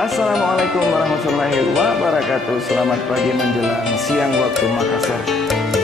Assalamualaikum warahmatullahi wabarakatuh. Selamat pagi menjelang siang waktu Makassar.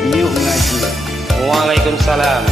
Yuk ngaji. Waalaikumsalam.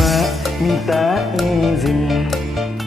Mak minta izin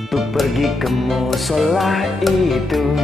Untuk pergi ke musola itu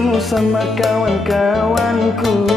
Ketemu sama kawan-kawanku.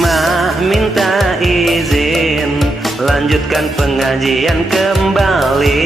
Mah minta izin Lanjutkan pengajian kembali.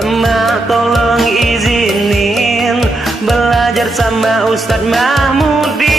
Mah tolong izinin Belajar sama Ustadz Mahmudin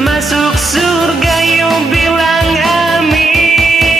Masuk surga yuk bilang amin.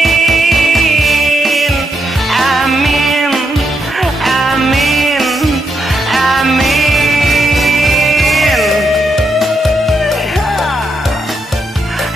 Amin Amin Amin.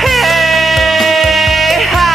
Hey ha.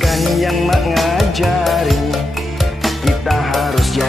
Kan yang mak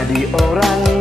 jadi orang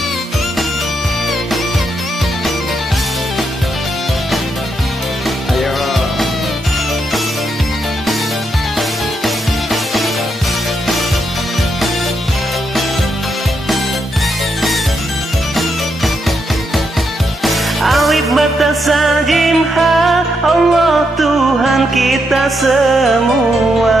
Alif batas sajim ha Allah Tuhan kita semua.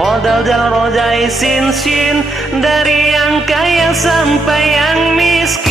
Hodal dan rojai sin sin Dari yang kaya sampai yang miskin.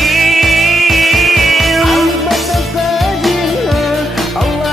Batas tajihah Allah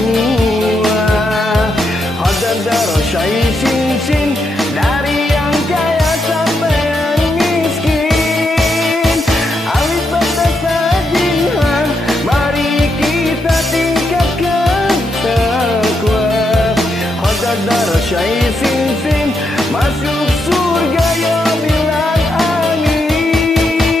Qadar darah syai shin shin Masuk surga ya bilang amin.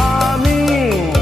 Amin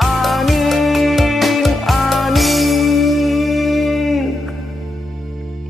Amin Amin.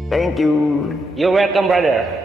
Thank you. You're welcome brother